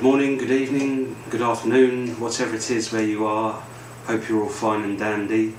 Good morning, good evening, good afternoon, whatever it is where you are. Hope you're all fine and dandy.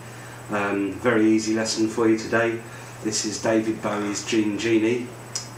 Um, very easy lesson for you today. This is David Bowie's Jean Genie.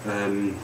Um,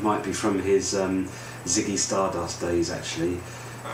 might be from his um, Ziggy Stardust days actually.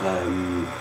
Um,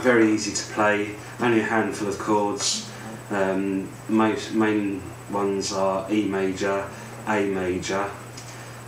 very easy to play, only a handful of chords. Um, most main ones are E major, A major,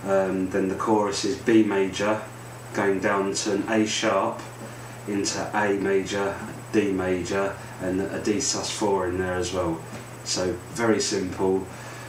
um, then the chorus is B major, going down to an A sharp, into A major, D major, and a D sus4 in there as well. So very simple.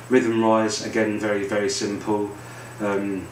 Rhythm wise, again, very, very simple. Um,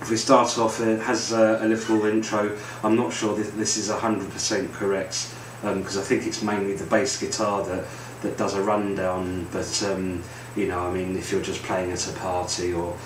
if we start off, it has a, a little intro. I'm not sure that this is 100% correct because um, I think it's mainly the bass guitar that, that does a rundown. But um, you know, I mean, if you're just playing at a party or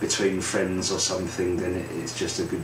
between friends or something, then it, it's just a good,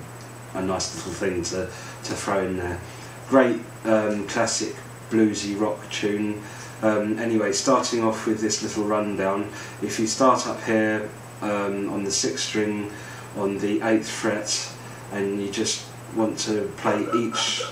a nice little thing to, to throw in there. Great um, classic bluesy rock tune. Um, anyway, starting off with this little rundown, if you start up here um, on the sixth string on the eighth fret and you just want to play each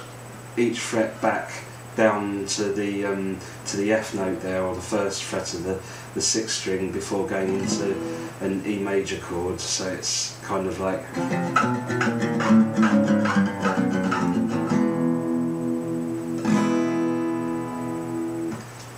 each fret back down to the um, to the F note there or the first fret of the, the sixth string before going into an E major chord. So it's kind of like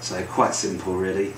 so quite simple really.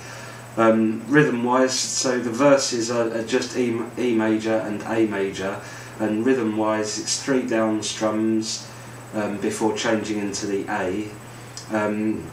Um, rhythm wise so the verses are, are just e, e major and A major and rhythm wise it's three down strums um, before changing into the A um,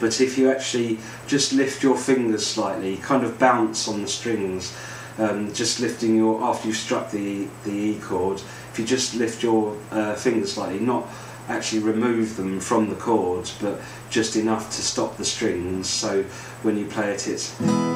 but if you actually just lift your fingers slightly, kind of bounce on the strings, um, just lifting your after you've struck the the E chord, if you just lift your uh, fingers slightly, not actually remove them from the chords, but just enough to stop the strings. So when you play it, it's.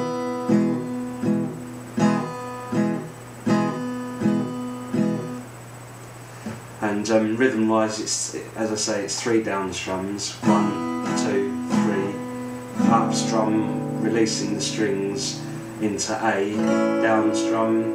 And um, rhythm-wise, it's as I say, it's three down strums. One, two, three, up strum, releasing the strings into A, down strum,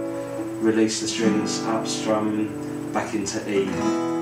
release the strings, up strum, back into E.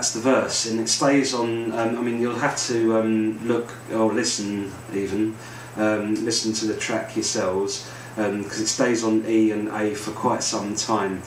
that's the verse, and it stays on. Um, I mean, you'll have to um, look or listen, even um, listen to the track yourselves, because um, it stays on E and A for quite some time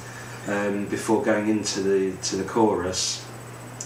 um, before going into the to the chorus.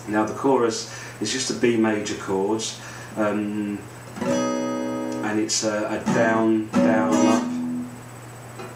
Now, the chorus is just a B major chord, um, and it's a, a down, down, up,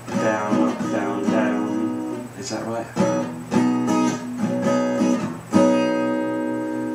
down, up, down, down. Is that right?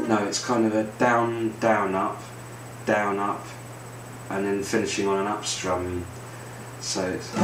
No, it's kind of a down, down, up, down, up, and then finishing on an up strum. So it's.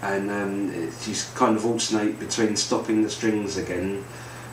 And um, it, you kind of alternate between stopping the strings again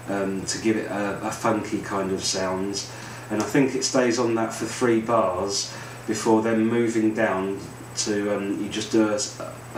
um, to give it a, a funky kind of sound. And I think it stays on that for three bars before then moving down to um, you just do a,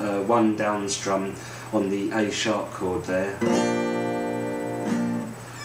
a one down strum on the A sharp chord there.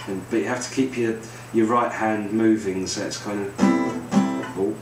And, but you have to keep your, your right hand moving so it's kind of... Oh.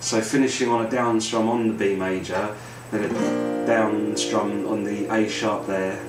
So finishing on a down strum on the B major, then a down strum on the A sharp there,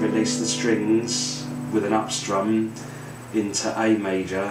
release the strings with an up strum into A major,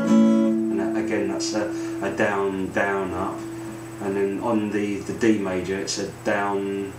and again that's a, a down, down, up. And then on the, the D major it's a down,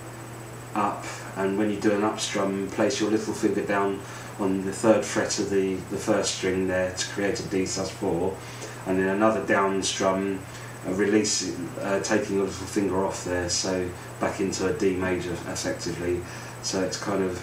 up. And when you do an up strum, place your little finger down on the third fret of the, the first string there to create a D sus4. And then another down strum, uh, releasing, uh, taking your little finger off there, so back into a D major effectively. So it's kind of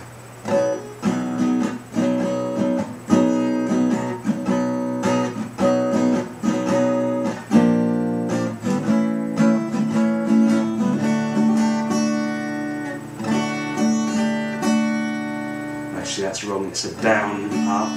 actually that's wrong, it's a down, up,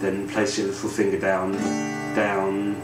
then place your little finger down, down,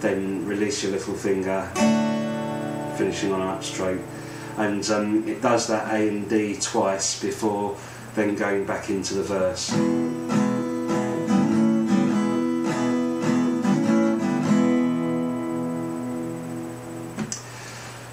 then release your little finger, finishing on an upstroke. And um, it does that A and D twice before then going back into the verse.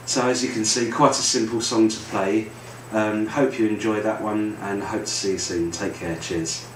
So as you can see, quite a simple song to play. Um, hope you enjoy that one and hope to see you soon. Take care. Cheers.